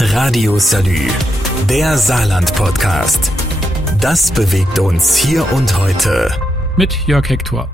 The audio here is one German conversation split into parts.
Radio Salü, der Saarland-Podcast. Das bewegt uns hier und heute. Mit Jörg Hector.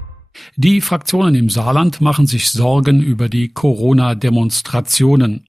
Die Fraktionen im Saarland machen sich Sorgen über die Corona-Demonstrationen.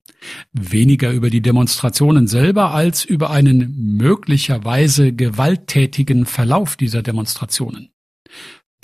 Weniger über die Demonstrationen selber als über einen möglicherweise gewalttätigen Verlauf dieser Demonstrationen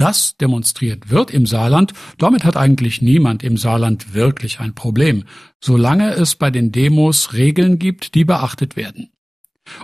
dass demonstriert wird im Saarland, damit hat eigentlich niemand im Saarland wirklich ein Problem, solange es bei den Demos Regeln gibt, die beachtet werden.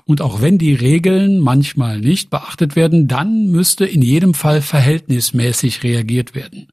Und auch wenn die Regeln manchmal nicht beachtet werden, dann müsste in jedem Fall verhältnismäßig reagiert werden.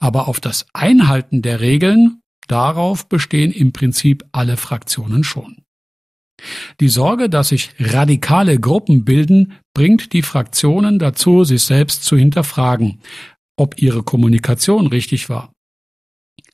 Aber auf das Einhalten der Regeln, darauf bestehen im Prinzip alle Fraktionen schon. Die Sorge, dass sich radikale Gruppen bilden, bringt die Fraktionen dazu, sich selbst zu hinterfragen, ob ihre Kommunikation richtig war.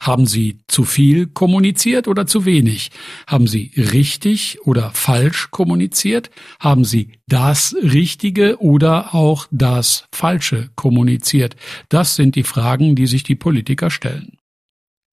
Haben Sie zu viel kommuniziert oder zu wenig? Haben Sie richtig oder falsch kommuniziert? Haben Sie das Richtige oder auch das Falsche kommuniziert? Das sind die Fragen, die sich die Politiker stellen.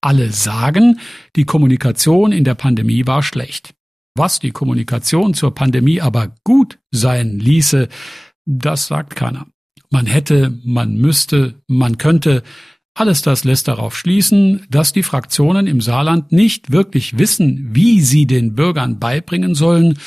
Alle sagen, die Kommunikation in der Pandemie war schlecht. Was die Kommunikation zur Pandemie aber gut sein ließe, das sagt keiner. Man hätte, man müsste, man könnte, alles das lässt darauf schließen, dass die Fraktionen im Saarland nicht wirklich wissen, wie sie den Bürgern beibringen sollen,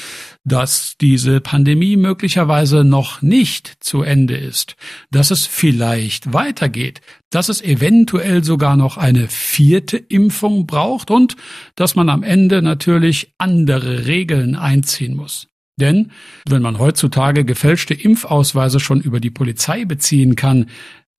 dass diese Pandemie möglicherweise noch nicht zu Ende ist, dass es vielleicht weitergeht, dass es eventuell sogar noch eine vierte Impfung braucht und dass man am Ende natürlich andere Regeln einziehen muss. Denn wenn man heutzutage gefälschte Impfausweise schon über die Polizei beziehen kann,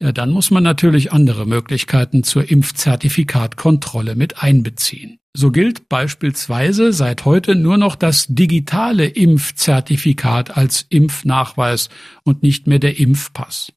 ja, dann muss man natürlich andere Möglichkeiten zur Impfzertifikatkontrolle mit einbeziehen. So gilt beispielsweise seit heute nur noch das digitale Impfzertifikat als Impfnachweis und nicht mehr der Impfpass.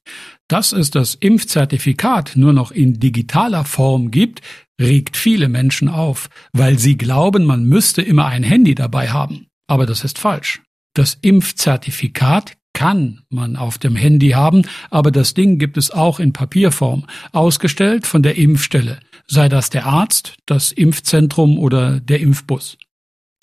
Dass es das Impfzertifikat nur noch in digitaler Form gibt, regt viele Menschen auf, weil sie glauben, man müsste immer ein Handy dabei haben. Aber das ist falsch. Das Impfzertifikat kann man auf dem Handy haben, aber das Ding gibt es auch in Papierform, ausgestellt von der Impfstelle, sei das der Arzt, das Impfzentrum oder der Impfbus.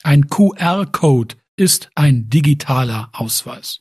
Ein QR-Code ist ein digitaler Ausweis.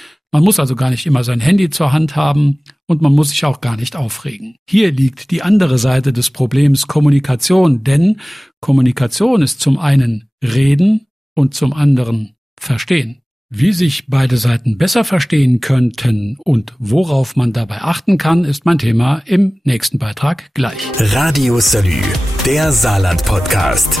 Man muss also gar nicht immer sein Handy zur Hand haben und man muss sich auch gar nicht aufregen. Hier liegt die andere Seite des Problems Kommunikation, denn Kommunikation ist zum einen Reden und zum anderen Verstehen. Wie sich beide Seiten besser verstehen könnten und worauf man dabei achten kann, ist mein Thema im nächsten Beitrag gleich. Radio Salü, der Saarland-Podcast.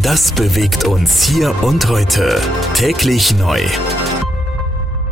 Das bewegt uns hier und heute. Täglich neu.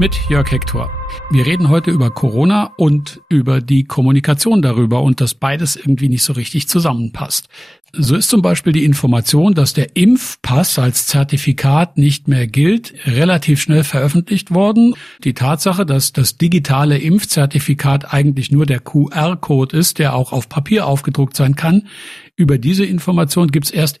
Mit Jörg Hector. Wir reden heute über Corona und über die Kommunikation darüber und dass beides irgendwie nicht so richtig zusammenpasst. So ist zum Beispiel die Information, dass der Impfpass als Zertifikat nicht mehr gilt, relativ schnell veröffentlicht worden. Die Tatsache, dass das digitale Impfzertifikat eigentlich nur der QR-Code ist, der auch auf Papier aufgedruckt sein kann, über diese Information gibt es erst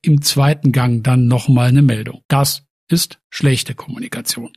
im zweiten Gang dann nochmal eine Meldung. Das ist schlechte Kommunikation.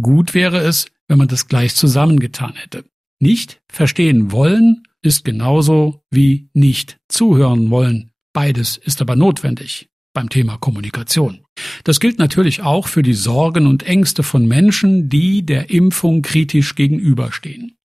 Gut wäre es, wenn man das gleich zusammengetan hätte. Nicht verstehen wollen ist genauso wie nicht zuhören wollen. Beides ist aber notwendig beim Thema Kommunikation. Das gilt natürlich auch für die Sorgen und Ängste von Menschen, die der Impfung kritisch gegenüberstehen.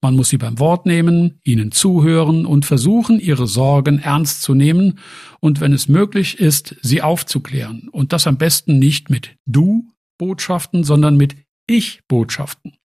Man muss sie beim Wort nehmen, ihnen zuhören und versuchen, ihre Sorgen ernst zu nehmen und wenn es möglich ist, sie aufzuklären. Und das am besten nicht mit Du Botschaften, sondern mit Ich Botschaften.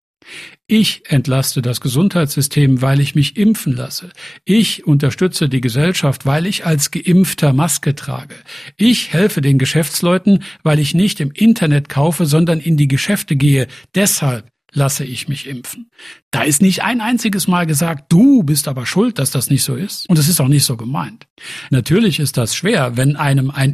Ich entlaste das Gesundheitssystem, weil ich mich impfen lasse. Ich unterstütze die Gesellschaft, weil ich als geimpfter Maske trage. Ich helfe den Geschäftsleuten, weil ich nicht im Internet kaufe, sondern in die Geschäfte gehe. Deshalb lasse ich mich impfen. Da ist nicht ein einziges Mal gesagt, du bist aber schuld, dass das nicht so ist. Und es ist auch nicht so gemeint. Natürlich ist das schwer, wenn einem ein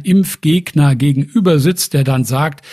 Impfgegner gegenüber sitzt, der dann sagt,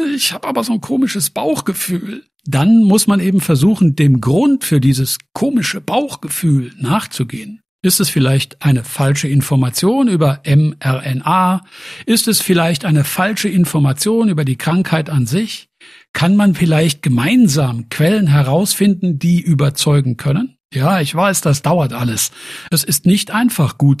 ich habe aber so ein komisches Bauchgefühl dann muss man eben versuchen, dem Grund für dieses komische Bauchgefühl nachzugehen. Ist es vielleicht eine falsche Information über mRNA? Ist es vielleicht eine falsche Information über die Krankheit an sich? Kann man vielleicht gemeinsam Quellen herausfinden, die überzeugen können? Ja, ich weiß, das dauert alles. Es ist nicht einfach gut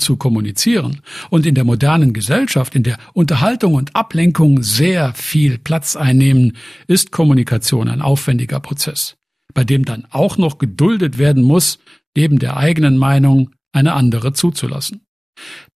zu kommunizieren. Und in der modernen Gesellschaft, in der Unterhaltung und Ablenkung sehr viel Platz einnehmen, ist Kommunikation ein aufwendiger Prozess, bei dem dann auch noch geduldet werden muss, neben der eigenen Meinung eine andere zuzulassen.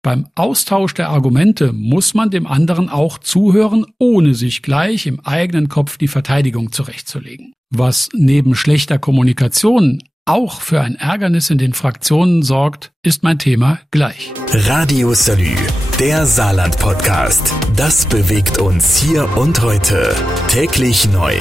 Beim Austausch der Argumente muss man dem anderen auch zuhören, ohne sich gleich im eigenen Kopf die Verteidigung zurechtzulegen. Was neben schlechter Kommunikation auch für ein Ärgernis in den Fraktionen sorgt, ist mein Thema gleich. Radio Salü, der Saarland Podcast. Das bewegt uns hier und heute. Täglich neu.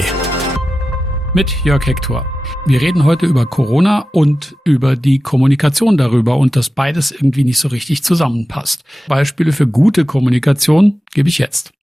Mit Jörg Hector. Wir reden heute über Corona und über die Kommunikation darüber und dass beides irgendwie nicht so richtig zusammenpasst. Beispiele für gute Kommunikation gebe ich jetzt.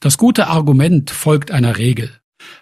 Das gute Argument folgt einer Regel.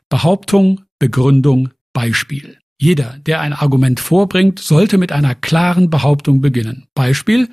Behauptung, Begründung, Beispiel. Jeder, der ein Argument vorbringt, sollte mit einer klaren Behauptung beginnen. Beispiel,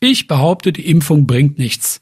ich behaupte, die Impfung bringt nichts.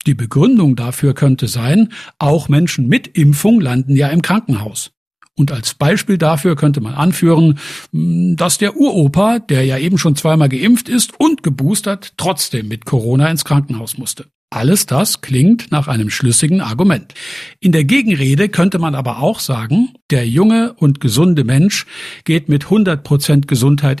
Die Begründung dafür könnte sein, auch Menschen mit Impfung landen ja im Krankenhaus. Und als Beispiel dafür könnte man anführen, dass der Uropa, der ja eben schon zweimal geimpft ist und geboostert, trotzdem mit Corona ins Krankenhaus musste. Alles das klingt nach einem schlüssigen Argument. In der Gegenrede könnte man aber auch sagen, der junge und gesunde Mensch geht mit 100 Prozent Gesundheit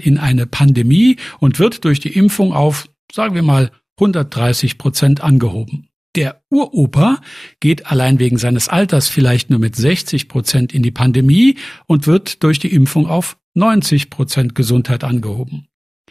in eine Pandemie und wird durch die Impfung auf, sagen wir mal, 130 Prozent angehoben. Der Uropa geht allein wegen seines Alters vielleicht nur mit 60 Prozent in die Pandemie und wird durch die Impfung auf 90 Prozent Gesundheit angehoben.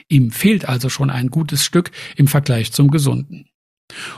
Ihm fehlt also schon ein gutes Stück im Vergleich zum Gesunden.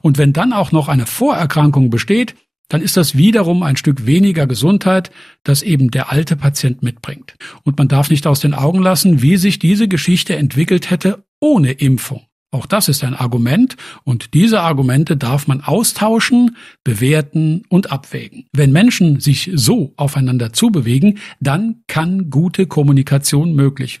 Und wenn dann auch noch eine Vorerkrankung besteht, dann ist das wiederum ein Stück weniger Gesundheit, das eben der alte Patient mitbringt. Und man darf nicht aus den Augen lassen, wie sich diese Geschichte entwickelt hätte ohne Impfung. Auch das ist ein Argument und diese Argumente darf man austauschen, bewerten und abwägen. Wenn Menschen sich so aufeinander zubewegen, dann kann gute Kommunikation möglich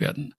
werden.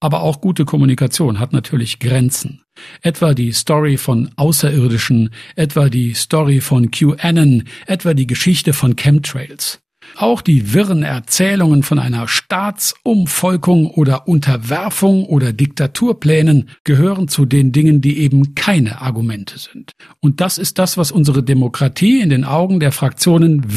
Aber auch gute Kommunikation hat natürlich Grenzen. Etwa die Story von Außerirdischen, etwa die Story von QAnon, etwa die Geschichte von Chemtrails. Auch die wirren Erzählungen von einer Staatsumvolkung oder Unterwerfung oder Diktaturplänen gehören zu den Dingen, die eben keine Argumente sind. Und das ist das, was unsere Demokratie in den Augen der Fraktionen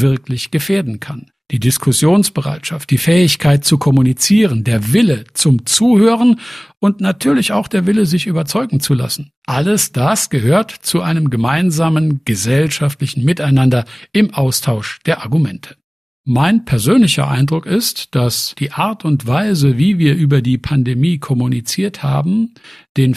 wirklich gefährden kann die Diskussionsbereitschaft, die Fähigkeit zu kommunizieren, der Wille zum Zuhören und natürlich auch der Wille, sich überzeugen zu lassen. Alles das gehört zu einem gemeinsamen gesellschaftlichen Miteinander im Austausch der Argumente. Mein persönlicher Eindruck ist, dass die Art und Weise, wie wir über die Pandemie kommuniziert haben, den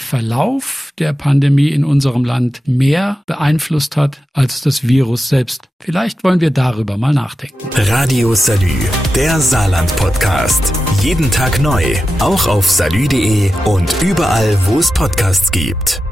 Verlauf der Pandemie in unserem Land mehr beeinflusst hat als das Virus selbst. Vielleicht wollen wir darüber mal nachdenken. Radio Salü, der Saarland-Podcast. Jeden Tag neu, auch auf salü.de und überall, wo es Podcasts gibt.